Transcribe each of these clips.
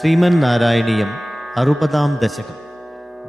ശ്രീമൻ നാരായണീയം അറുപതാം ദശകം.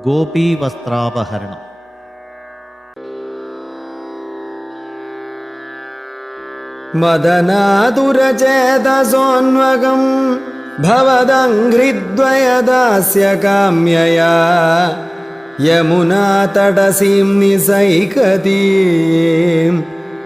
ഗോപി വസ്ത്രാപഹരണം. മദനാതുരചേതസോന്വകം ഭവദംഘ്രിദ്വയദാസ്യ കാമ്യയാ യമുനാതടസീം നിസൈകതി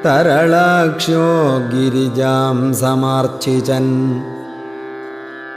തരളാക്ഷ്യോ ഗിരിജാം സമാർച്ചിചൻ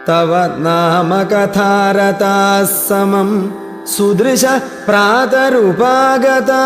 तव नाम कथारताः समं सुदृश प्रातरुपागता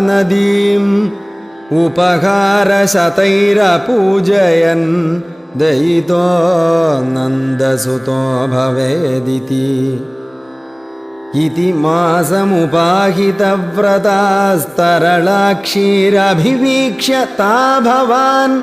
नदीम्। उपहारशतैरपूजयन् दयितो नन्दसुतो भवेदिति। इति मासमुपाहितव्रतास्तरलाक्षीरभिवीक्ष्य ता भवान्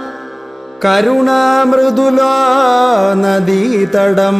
കരുണാമൃദുലാനദീതടം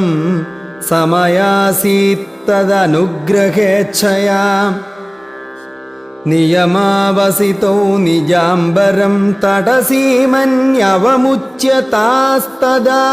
സമയാസീത്തദനുഗ്രഹേച്ഛയാ നിയമാവസിതോ നിജാംബരം തടസീമന്യവമുച്യതാസ്തദാ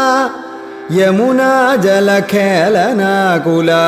യമുനാജലഖേലനാകുലാ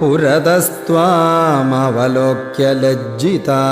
പുരതസ്ത്വാമവലോക്യ ലജ്ജിതാ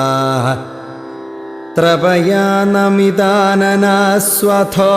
ത്രപയാനമിതാനനാസ്വഥോ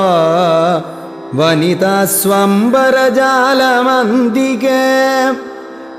വനിതാസ്വംബരജാലമന്തികേ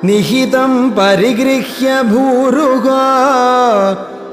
നിഹിതം പരിഗൃഹ്യ ഭൂരുഗോ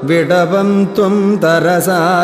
വിടവം ത്വം തരസാധിരൂഢവാൻ.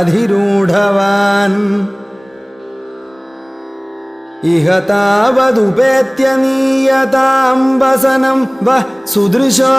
ഇഹ താവതുപേത്യ നീയതാം വസനം വ സുദൃശോ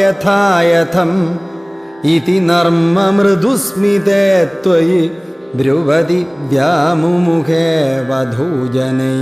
യഥായഥം ഇതി നർമ്മ മൃദുസ്മിതേ ത്വയി ധ്രുവതി വ്യാമുമുഖേ വധൂജനൈ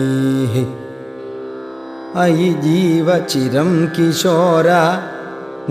അയി ജീവചിരം കിശോര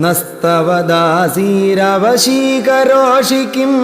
നസ്തവദാസീരവശീകരോഷി കിം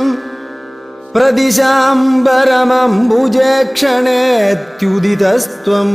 പ്രതിശാംബരമംബുജേക്ഷണേത്യുദിതസ്ത്വം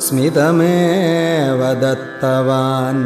സ്മിതമേവ ദത്തവാൻ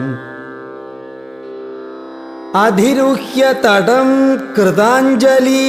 अधिरुह्य तटं कृताञ्जली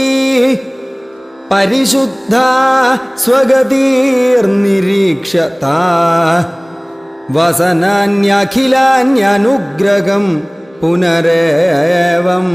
परिशुद्धा स्वगतिर्निरीक्षता वसनान्यखिलान्यनुग्रहं पुनरेवं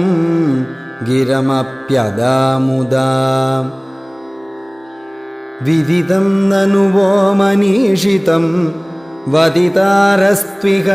गिरमप्यदामुदा विदितं ननु वो मनीषितं वदितारस्त्विह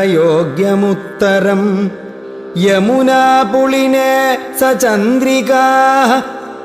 യമുനാപുളിനെ സചന്ദ്രികാ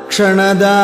ക്ഷണദാ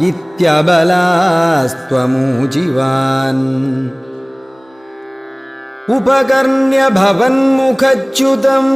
ഇത്യബലാസ്ത്വമൂജിവാൻ. ഉപകർണ്യഭവന്മുഖച്യുതം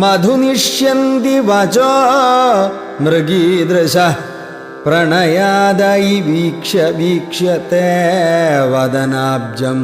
മധുനിഷ്യന്തി വചോ മൃഗീദൃശ പ്രണയാദൈ വീക്ഷ വീക്ഷ്യത്തെ വദനാബ്ജം.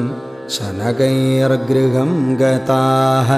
शनकैर्गृहं गताः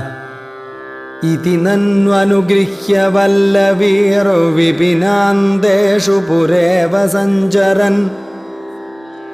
इति नन्वनुगृह्य वल्लवीर्विपिनान्तेषु पुरेव सञ्चरन्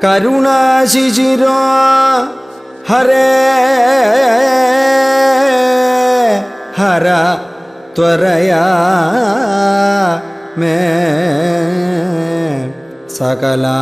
करुणाशिशिरो हरे हर त्वरया मे सकलामयावलीम्